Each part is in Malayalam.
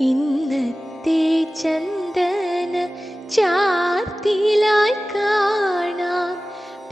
ഇന്നത്തെ ചന്ദന ചാർത്തിലായി കാണാം.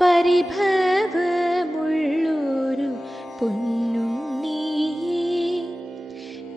പരിഭവമുള്ളൊരു പൊന്നുണ്ണിയെ.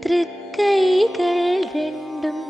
തൃക്കൈകൾ രണ്ടും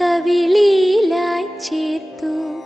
കവിളിയിലായി ചേർത്തു.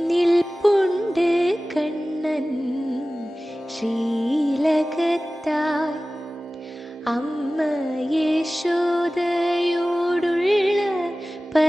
നിൽപ്പുണ്ട് കണ്ണൻ ശ്രീലകത്തായി. അമ്മ യശോദയോടുള്ള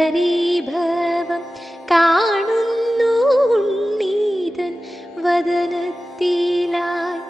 പരിഭവം കാണുന്നു ഉണ്ണീതൻ വദനത്തിലായി.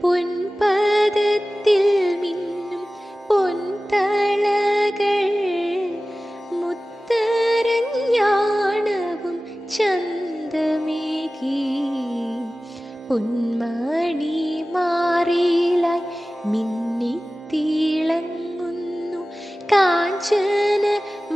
പൊൻപദത്തിൽ മിന്നും പൊൻതളകൾ മുത്തരഞ്ഞാണവും ചന്തമേകി. പൊന്മണി മാറിലായി മിന്നിത്തിളങ്ങുന്നു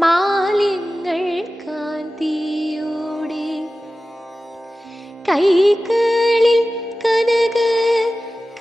മാലിങ്ങൾ കാന്തിയോടെ. കൈകളിൽ കനക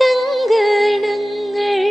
കങ്കണങ്ങൾ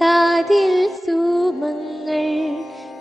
കാതിൽ സൂമങ്ങൾ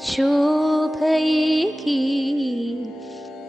ശോഭയേകി.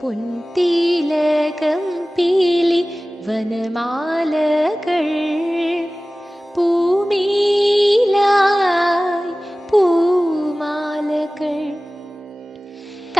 പൊൻതിലകം പീലി വനമാലകൾ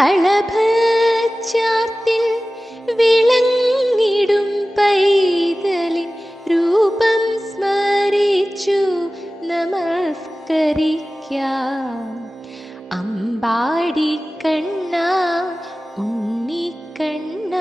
കളഭച്ചാർത്തിൽ വിളങ്ങിടും പൈതലിൻ രൂപം സ്മരിച്ചു നമസ്കരിക്കാം. അമ്പാടി കണ്ണ ഉണ്ണിക്കണ്ണ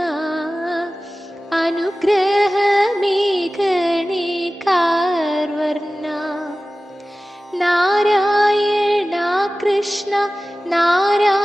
അനുഗ്രഹമേഘണേ കാർവർണ നാരായണ കൃഷ്ണ നാരായണ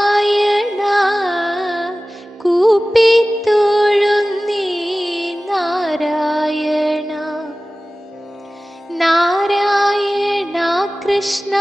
കൃഷ്ണ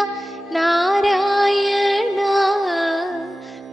നാരായണ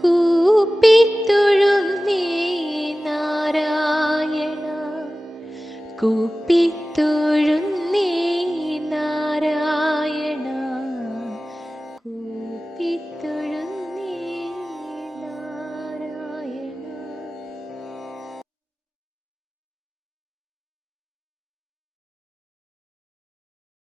കൂപ്പിത്തൊഴുന്നേ നാരായണ കൂപ്പിത്തൊഴുന്ന